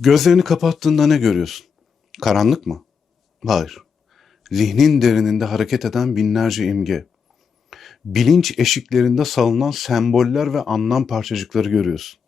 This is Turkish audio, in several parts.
Gözlerini kapattığında ne görüyorsun? Karanlık mı? Hayır. Zihnin derininde hareket eden binlerce imge. Bilinç eşiklerinde salınan semboller ve anlam parçacıkları görüyorsun.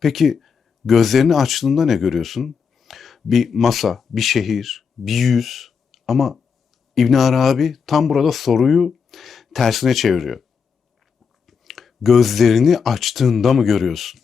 Peki gözlerini açtığında ne görüyorsun? Bir masa, bir şehir, bir yüz. Ama İbn Arabi tam burada soruyu tersine çeviriyor. Gözlerini açtığında mı görüyorsun?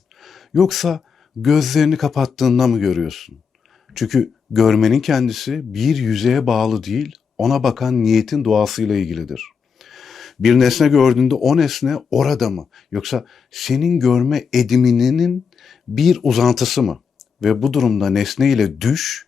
Yoksa gözlerini kapattığında mı görüyorsun? Çünkü görmenin kendisi bir yüzeye bağlı değil, ona bakan niyetin doğasıyla ilgilidir. Bir nesne gördüğünde o nesne orada mı? Yoksa senin görme ediminin bir uzantısı mı? Ve bu durumda nesne ile düş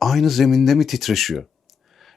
aynı zeminde mi titreşiyor?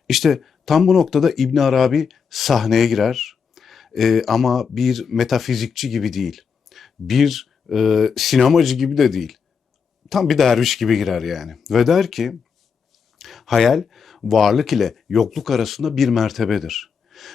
İşte tam bu noktada İbn Arabi sahneye girer Ee, ama bir metafizikçi gibi değil. Bir e, sinemacı gibi de değil. Tam bir derviş gibi girer yani. Ve der ki hayal varlık ile yokluk arasında bir mertebedir.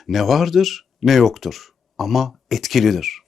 Ne vardır ne yoktur ama etkilidir.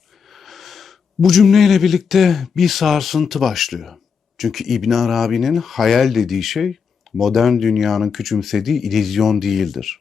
Bu cümleyle birlikte bir sarsıntı başlıyor. Çünkü İbn Arabi'nin hayal dediği şey modern dünyanın küçümsediği illüzyon değildir.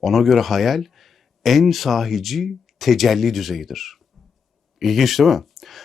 Ona göre hayal en sahici tecelli düzeyidir. İlginç değil mi?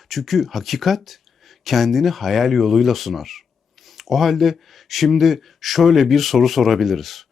Çünkü hakikat kendini hayal yoluyla sunar. O halde şimdi şöyle bir soru sorabiliriz.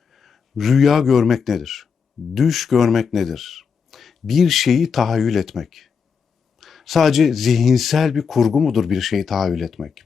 Rüya görmek nedir? Düş görmek nedir? Bir şeyi tahayyül etmek. Sadece zihinsel bir kurgu mudur bir şeyi tahayyül etmek?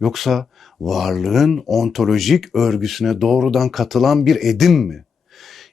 Yoksa varlığın ontolojik örgüsüne doğrudan katılan bir edim mi?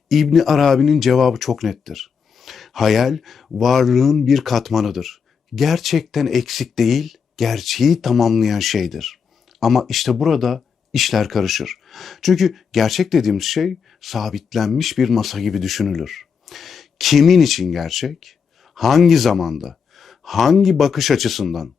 İbni Arabi'nin cevabı çok nettir. Hayal varlığın bir katmanıdır. Gerçekten eksik değil, gerçeği tamamlayan şeydir. Ama işte burada işler karışır. Çünkü gerçek dediğimiz şey sabitlenmiş bir masa gibi düşünülür. Kimin için gerçek? Hangi zamanda? Hangi bakış açısından?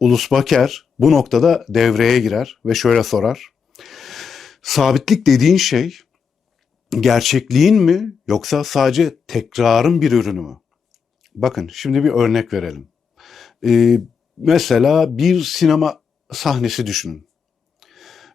Ulus Baker bu noktada devreye girer ve şöyle sorar. Sabitlik dediğin şey gerçekliğin mi yoksa sadece tekrarın bir ürünü mü? Bakın şimdi bir örnek verelim. Ee, mesela bir sinema sahnesi düşünün.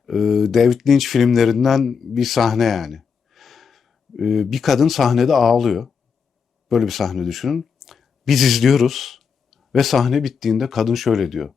Ee, David Lynch filmlerinden bir sahne yani. Ee, bir kadın sahnede ağlıyor. Böyle bir sahne düşünün. Biz izliyoruz ve sahne bittiğinde kadın şöyle diyor.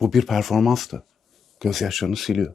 Bu bir performanstı. Gözyaşlarını siliyor.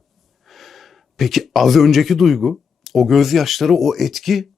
Peki az önceki duygu, o gözyaşları, o etki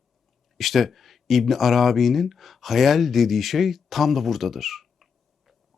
işte İbn Arabi'nin hayal dediği şey tam da buradadır.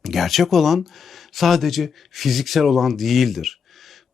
Gerçek olan sadece fiziksel olan değildir.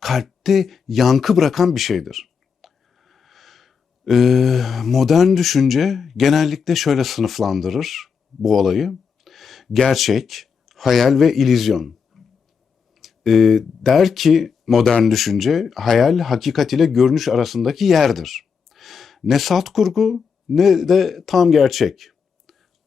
Kalpte yankı bırakan bir şeydir. Ee, modern düşünce genellikle şöyle sınıflandırır bu olayı. Gerçek, hayal ve ilizyon. Ee, der ki modern düşünce hayal hakikat ile görünüş arasındaki yerdir. Ne salt kurgu ne de tam gerçek.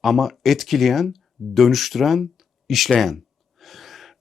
Ama etkileyen, dönüştüren, işleyen.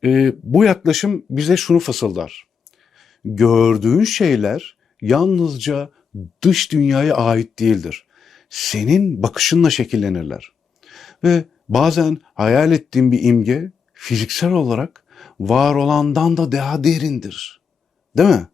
Ee, bu yaklaşım bize şunu fısıldar. Gördüğün şeyler yalnızca dış dünyaya ait değildir. Senin bakışınla şekillenirler. Ve bazen hayal ettiğin bir imge fiziksel olarak var olandan da daha derindir. Değil mi?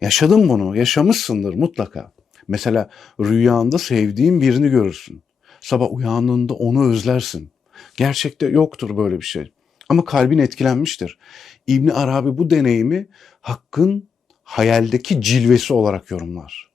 Yaşadın bunu, yaşamışsındır mutlaka. Mesela rüyanda sevdiğin birini görürsün. Sabah uyandığında onu özlersin. Gerçekte yoktur böyle bir şey. Ama kalbin etkilenmiştir. İbni Arabi bu deneyimi hakkın hayaldeki cilvesi olarak yorumlar.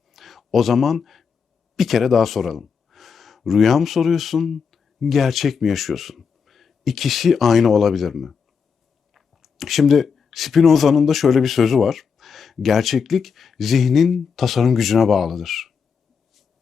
O zaman bir kere daha soralım. Rüya mı soruyorsun, gerçek mi yaşıyorsun? İkisi aynı olabilir mi? Şimdi Spinoza'nın da şöyle bir sözü var. Gerçeklik zihnin tasarım gücüne bağlıdır.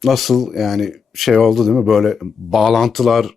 Nasıl yani şey oldu değil mi? Böyle bağlantılar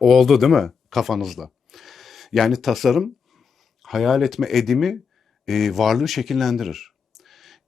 oldu değil mi kafanızda? Yani tasarım hayal etme edimi e, varlığı şekillendirir.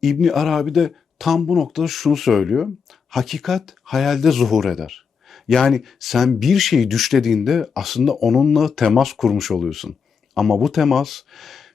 İbni Arabi de tam bu noktada şunu söylüyor. Hakikat hayalde zuhur eder. Yani sen bir şeyi düşlediğinde aslında onunla temas kurmuş oluyorsun. Ama bu temas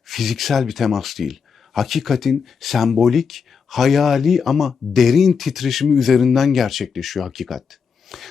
fiziksel bir temas değil. Hakikatin sembolik, hayali ama derin titreşimi üzerinden gerçekleşiyor hakikat.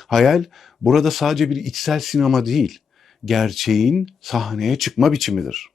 Hayal burada sadece bir içsel sinema değil, gerçeğin sahneye çıkma biçimidir.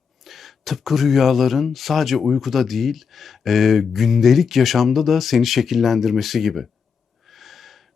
Tıpkı rüyaların sadece uykuda değil, e, gündelik yaşamda da seni şekillendirmesi gibi.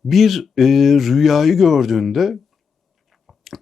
Bir e, rüyayı gördüğünde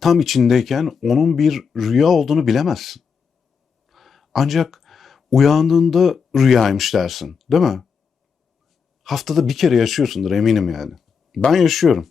tam içindeyken onun bir rüya olduğunu bilemezsin. Ancak uyandığında rüyaymış dersin, değil mi? Haftada bir kere yaşıyorsundur eminim yani. Ben yaşıyorum.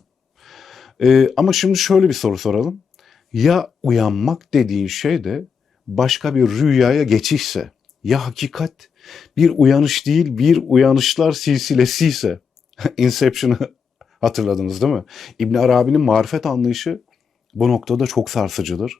Ee, ama şimdi şöyle bir soru soralım. Ya uyanmak dediğin şey de başka bir rüyaya geçişse, ya hakikat bir uyanış değil bir uyanışlar silsilesi ise, Inception'ı hatırladınız değil mi? İbn Arabi'nin marifet anlayışı bu noktada çok sarsıcıdır.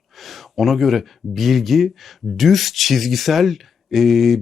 Ona göre bilgi düz çizgisel e,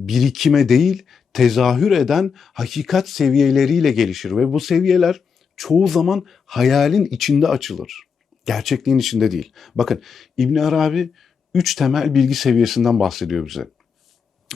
birikime değil tezahür eden hakikat seviyeleriyle gelişir ve bu seviyeler çoğu zaman hayalin içinde açılır. Gerçekliğin içinde değil. Bakın İbn Arabi üç temel bilgi seviyesinden bahsediyor bize.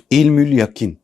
İlmül yakin,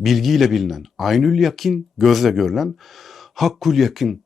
bilgiyle bilinen. Aynül yakin, gözle görülen. Hakkul yakin,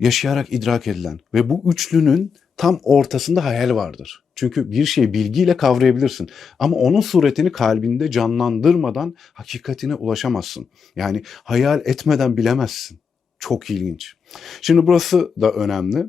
yaşayarak idrak edilen. Ve bu üçlünün tam ortasında hayal vardır. Çünkü bir şeyi bilgiyle kavrayabilirsin. Ama onun suretini kalbinde canlandırmadan hakikatine ulaşamazsın. Yani hayal etmeden bilemezsin. Çok ilginç. Şimdi burası da önemli.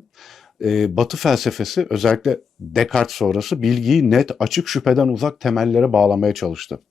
Ee, Batı felsefesi özellikle Descartes sonrası bilgiyi net, açık şüpheden uzak temellere bağlamaya çalıştı.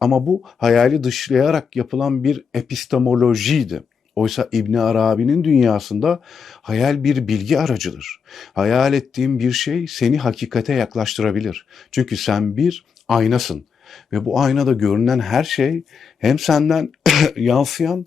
Ama bu hayali dışlayarak yapılan bir epistemolojiydi. Oysa İbn Arabi'nin dünyasında hayal bir bilgi aracıdır. Hayal ettiğin bir şey seni hakikate yaklaştırabilir. Çünkü sen bir aynasın ve bu aynada görünen her şey hem senden yansıyan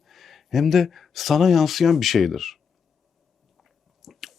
hem de sana yansıyan bir şeydir.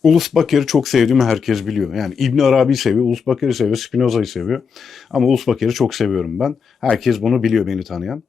Ulus Baker'i çok sevdiğimi herkes biliyor. Yani İbn Arabi'yi seviyor, Ulus Baker'i seviyor, Spinoza'yı seviyor. Ama Ulus Baker'i çok seviyorum ben. Herkes bunu biliyor beni tanıyan.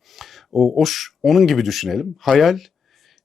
O, o onun gibi düşünelim. Hayal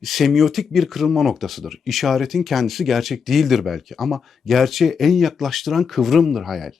semiotik bir kırılma noktasıdır. İşaretin kendisi gerçek değildir belki ama gerçeğe en yaklaştıran kıvrımdır hayal.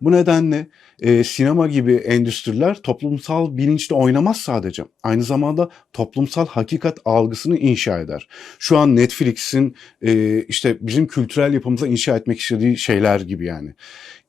Bu nedenle e, sinema gibi endüstriler toplumsal bilinçle oynamaz sadece. Aynı zamanda toplumsal hakikat algısını inşa eder. Şu an Netflix'in e, işte bizim kültürel yapımıza inşa etmek istediği şeyler gibi yani.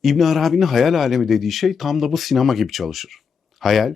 İbn Arabi'nin hayal alemi dediği şey tam da bu sinema gibi çalışır. Hayal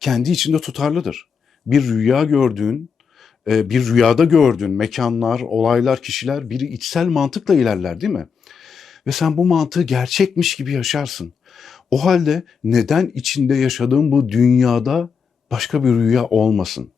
kendi içinde tutarlıdır. Bir rüya gördüğün bir rüyada gördüğün mekanlar, olaylar, kişiler biri içsel mantıkla ilerler değil mi? Ve sen bu mantığı gerçekmiş gibi yaşarsın. O halde neden içinde yaşadığın bu dünyada başka bir rüya olmasın?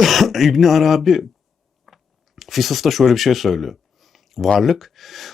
İbn Arabi Fisas'ta şöyle bir şey söylüyor. Varlık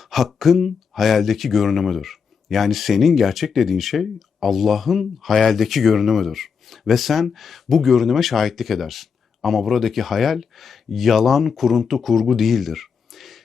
hakkın hayaldeki görünümüdür. Yani senin gerçek dediğin şey Allah'ın hayaldeki görünümüdür. Ve sen bu görünüme şahitlik edersin. Ama buradaki hayal yalan, kuruntu, kurgu değildir.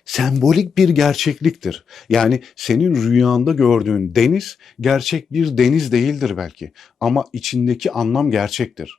Sembolik bir gerçekliktir. Yani senin rüyanda gördüğün deniz gerçek bir deniz değildir belki. Ama içindeki anlam gerçektir.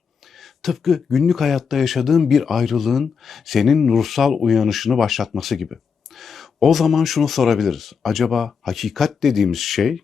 Tıpkı günlük hayatta yaşadığın bir ayrılığın senin ruhsal uyanışını başlatması gibi. O zaman şunu sorabiliriz. Acaba hakikat dediğimiz şey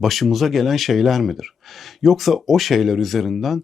başımıza gelen şeyler midir? Yoksa o şeyler üzerinden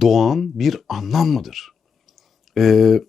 doğan bir anlam mıdır? Ee,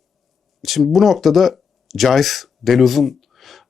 şimdi bu noktada Joyce Deleuze'un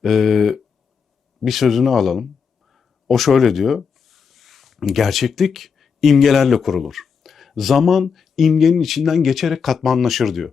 e, bir sözünü alalım. O şöyle diyor. Gerçeklik imgelerle kurulur. Zaman imgenin içinden geçerek katmanlaşır diyor.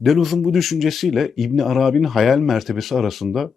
Deleuze'un bu düşüncesiyle İbn Arabi'nin hayal mertebesi arasında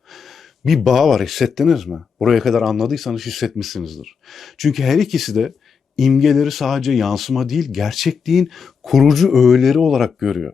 bir bağ var hissettiniz mi? Buraya kadar anladıysanız hissetmişsinizdir. Çünkü her ikisi de imgeleri sadece yansıma değil gerçekliğin kurucu öğeleri olarak görüyor.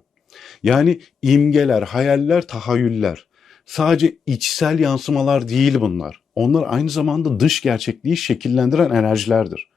Yani imgeler, hayaller, tahayyüller sadece içsel yansımalar değil bunlar. Onlar aynı zamanda dış gerçekliği şekillendiren enerjilerdir.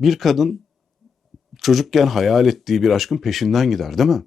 Bir kadın çocukken hayal ettiği bir aşkın peşinden gider değil mi?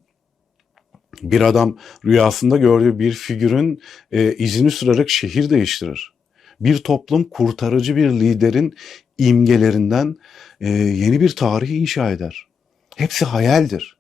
Bir adam rüyasında gördüğü bir figürün e, izini sürerek şehir değiştirir. Bir toplum kurtarıcı bir liderin imgelerinden e, yeni bir tarih inşa eder. Hepsi hayaldir.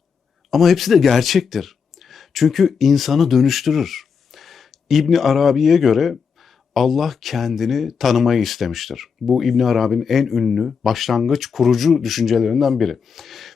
Ama hepsi de gerçektir. Çünkü insanı dönüştürür. İbni Arabi'ye göre Allah kendini tanımayı istemiştir. Bu İbn Arabi'nin en ünlü başlangıç kurucu düşüncelerinden biri.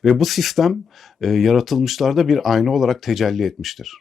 Ve bu sistem e, yaratılmışlarda bir ayna olarak tecelli etmiştir.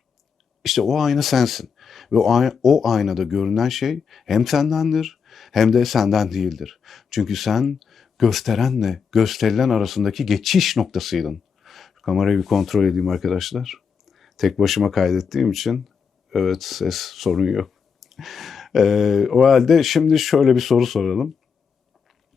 İşte o ayna sensin. Ve o, o aynada görünen şey hem sendendir hem de senden değildir. Çünkü sen gösterenle gösterilen arasındaki geçiş noktasıydın. Şu kamerayı bir kontrol edeyim arkadaşlar. Tek başıma kaydettiğim için evet ses sorun yok. Ee, o halde şimdi şöyle bir soru soralım.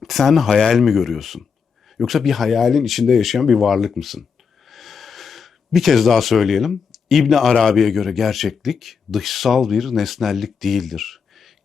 Sen hayal mi görüyorsun? Yoksa bir hayalin içinde yaşayan bir varlık mısın? Bir kez daha söyleyelim. İbn Arabi'ye göre gerçeklik dışsal bir nesnellik değildir.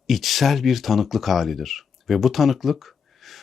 İçsel bir tanıklık halidir. Ve bu tanıklık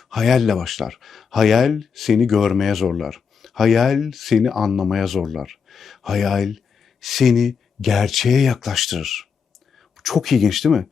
hayalle başlar. Hayal seni görmeye zorlar. Hayal seni anlamaya zorlar. Hayal seni gerçeğe yaklaştırır. Bu çok ilginç değil mi?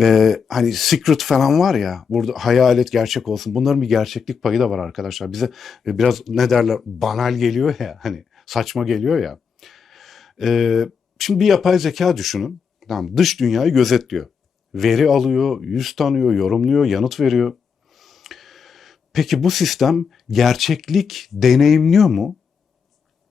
Ee, hani secret falan var ya burada hayalet gerçek olsun. Bunların bir gerçeklik payı da var arkadaşlar. Bize e, biraz ne derler banal geliyor ya hani saçma geliyor ya. Ee, şimdi bir yapay zeka düşünün. Tamam, dış dünyayı gözetliyor. Veri alıyor, yüz tanıyor, yorumluyor, yanıt veriyor. Peki bu sistem gerçeklik deneyimliyor mu?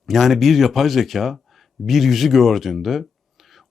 Yani bir yapay zeka bir yüzü gördüğünde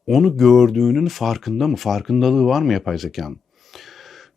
onu gördüğünün farkında mı? Farkındalığı var mı yapay zekanın?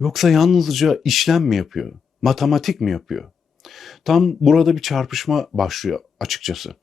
Yoksa yalnızca işlem mi yapıyor? Matematik mi yapıyor? Tam burada bir çarpışma başlıyor açıkçası.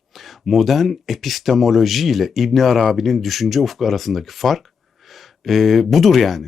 Modern epistemoloji ile İbn Arabi'nin düşünce ufku arasındaki fark e, budur yani.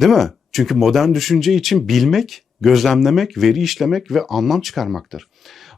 Değil mi? Çünkü modern düşünce için bilmek, gözlemlemek, veri işlemek ve anlam çıkarmaktır.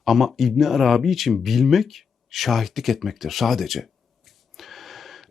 Ama İbn Arabi için bilmek şahitlik etmektir sadece.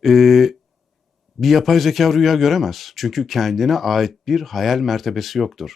Ee, bir yapay zeka rüya göremez. Çünkü kendine ait bir hayal mertebesi yoktur.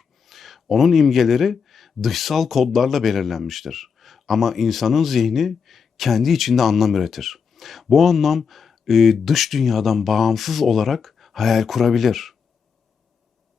Onun imgeleri dışsal kodlarla belirlenmiştir. Ama insanın zihni kendi içinde anlam üretir. Bu anlam e, dış dünyadan bağımsız olarak hayal kurabilir.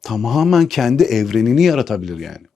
Tamamen kendi evrenini yaratabilir yani.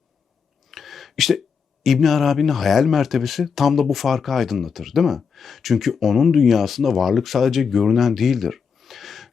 İşte İbn Arabi'nin hayal mertebesi tam da bu farkı aydınlatır, değil mi? Çünkü onun dünyasında varlık sadece görünen değildir.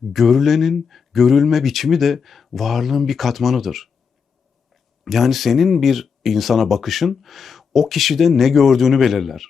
Görülenin görülme biçimi de varlığın bir katmanıdır. Yani senin bir insana bakışın o kişide ne gördüğünü belirler.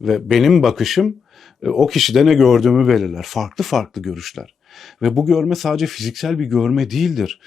Ve benim bakışım e, o kişide ne gördüğümü belirler. Farklı farklı görüşler. Ve bu görme sadece fiziksel bir görme değildir.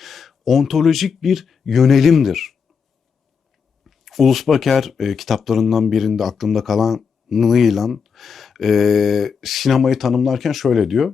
Ontolojik bir yönelimdir. Ulus Baker e, kitaplarından birinde aklımda kalanıyla e, sinemayı tanımlarken şöyle diyor.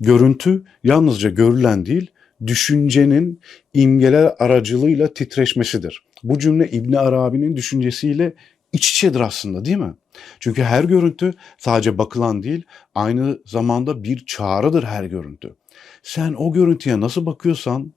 Görüntü yalnızca görülen değil, düşüncenin imgeler aracılığıyla titreşmesidir. Bu cümle İbni Arabi'nin düşüncesiyle iç içedir aslında değil mi? Çünkü her görüntü sadece bakılan değil, aynı zamanda bir çağrıdır her görüntü. Sen o görüntüye nasıl bakıyorsan,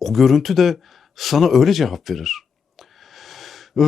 o görüntü de sana öyle cevap verir. Ee,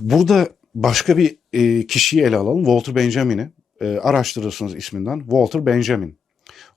Burada başka bir e, kişiyi ele alalım. Walter Benjamin'i. E, araştırırsınız isminden. Walter Benjamin.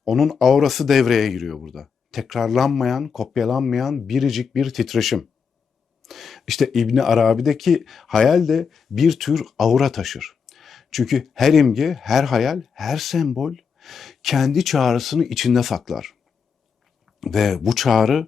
Onun aurası devreye giriyor burada. Tekrarlanmayan, kopyalanmayan biricik bir titreşim. İşte İbni Arabi'deki hayal de bir tür aura taşır. Çünkü her imge, her hayal, her sembol kendi çağrısını içinde saklar. Ve bu çağrı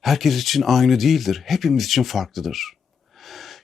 herkes için aynı değildir. Hepimiz için farklıdır.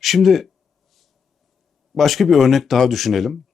Şimdi başka bir örnek daha düşünelim.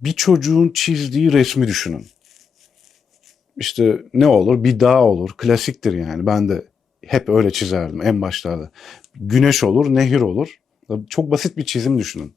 Bir çocuğun çizdiği resmi düşünün. İşte ne olur? Bir dağ olur. Klasiktir yani. Ben de hep öyle çizerdim en başlarda. Güneş olur, nehir olur. Çok basit bir çizim düşünün.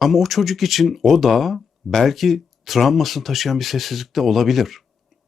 Ama o çocuk için o dağ belki travmasını taşıyan bir sessizlik de olabilir.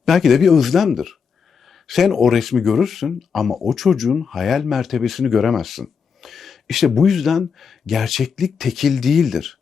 Belki de bir özlemdir. Sen o resmi görürsün ama o çocuğun hayal mertebesini göremezsin. İşte bu yüzden gerçeklik tekil değildir.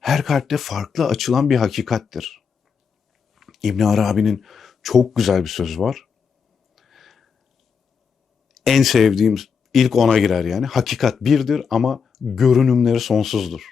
Her kalpte farklı açılan bir hakikattir. İbn Arabi'nin çok güzel bir sözü var. En sevdiğim ilk ona girer yani. Hakikat birdir ama görünümleri sonsuzdur.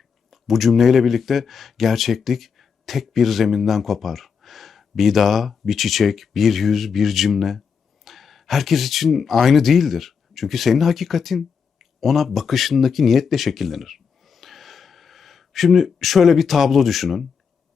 Bu cümleyle birlikte gerçeklik tek bir zeminden kopar. Bir dağ, bir çiçek, bir yüz, bir cümle. Herkes için aynı değildir. Çünkü senin hakikatin ona bakışındaki niyetle şekillenir. Şimdi şöyle bir tablo düşünün.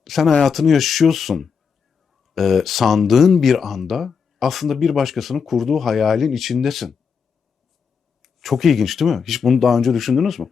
Sen hayatını yaşıyorsun. Ee, sandığın bir anda aslında bir başkasının kurduğu hayalin içindesin. Çok ilginç değil mi? Hiç bunu daha önce düşündünüz mü?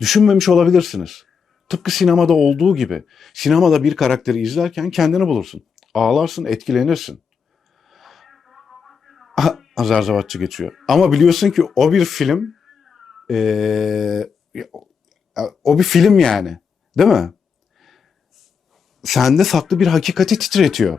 Düşünmemiş olabilirsiniz. Tıpkı sinemada olduğu gibi. Sinemada bir karakteri izlerken kendini bulursun. Ağlarsın, etkilenirsin. Azerzavatçı geçiyor. Ama biliyorsun ki o bir film Ee, o bir film yani. Değil mi? Sende saklı bir hakikati titretiyor.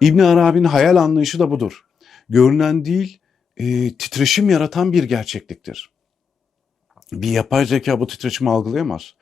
İbn Arabi'nin hayal anlayışı da budur. Görünen değil, e, titreşim yaratan bir gerçekliktir. Bir yapay zeka bu titreşimi algılayamaz.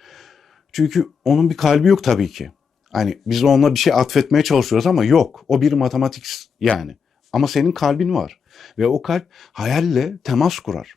Çünkü onun bir kalbi yok tabii ki. Hani biz onunla bir şey atfetmeye çalışıyoruz ama yok. O bir matematik yani. Ama senin kalbin var. Ve o kalp hayalle temas kurar.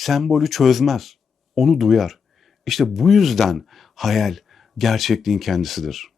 Sembolü çözmez. Onu duyar. İşte bu yüzden hayal gerçekliğin kendisidir.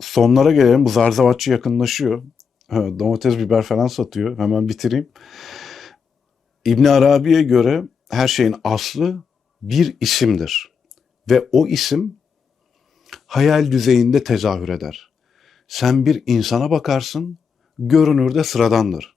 Sonlara gelelim. Bu zarzavatçı yakınlaşıyor. Domates, biber falan satıyor. Hemen bitireyim. İbn Arabi'ye göre her şeyin aslı bir isimdir. Ve o isim hayal düzeyinde tezahür eder. Sen bir insana bakarsın, görünürde sıradandır.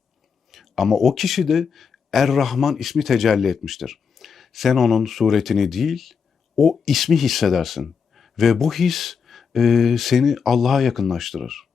Ama o kişi de Er-Rahman ismi tecelli etmiştir. Sen onun suretini değil, o ismi hissedersin. Ve bu his e, seni Allah'a yakınlaştırır.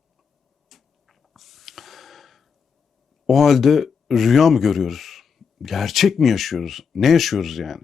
O halde rüya mı görüyoruz? Gerçek mi yaşıyoruz? Ne yaşıyoruz yani?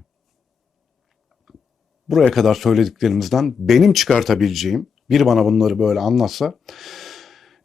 Buraya kadar söylediklerimizden benim çıkartabileceğim, bir bana bunları böyle anlatsa,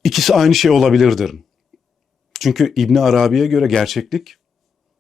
ikisi aynı şey olabilir derim. Çünkü İbn Arabi'ye göre gerçeklik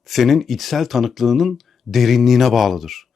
senin içsel tanıklığının derinliğine bağlıdır.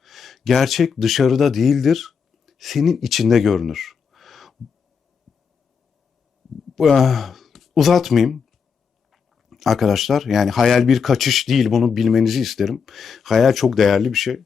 Gerçek dışarıda değildir, senin içinde görünür. Ah, Uzatmayayım arkadaşlar. Yani hayal bir kaçış değil bunu bilmenizi isterim. Hayal çok değerli bir şey.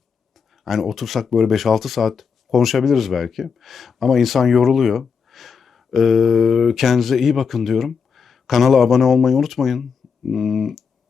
Hani otursak böyle 5-6 saat konuşabiliriz belki. Ama insan yoruluyor. Ee, kendinize iyi bakın diyorum. Kanala abone olmayı unutmayın.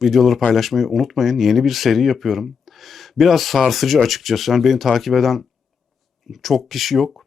Videoları paylaşmayı unutmayın. Yeni bir seri yapıyorum. Biraz sarsıcı açıkçası. Yani beni takip eden çok kişi yok.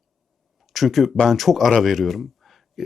Çünkü ben çok ara veriyorum.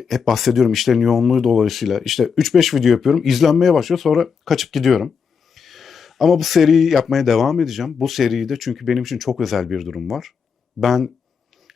Hep bahsediyorum işlerin yoğunluğu dolayısıyla. İşte 3-5 video yapıyorum. izlenmeye başlıyor sonra kaçıp gidiyorum. Ama bu seriyi yapmaya devam edeceğim. Bu seride çünkü benim için çok özel bir durum var. Ben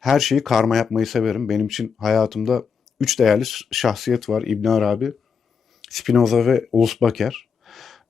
her şeyi karma yapmayı severim. Benim için hayatımda üç değerli şahsiyet var. İbn Arabi, Spinoza ve Ulus Baker.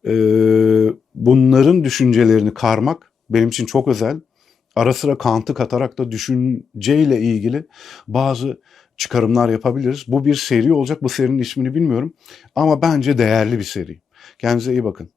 Ee, bunların düşüncelerini karmak benim için çok özel. Ara sıra Kant'ı katarak da düşünceyle ilgili bazı çıkarımlar yapabiliriz. Bu bir seri olacak. Bu serinin ismini bilmiyorum. Ama bence değerli bir seri. Kendinize iyi bakın.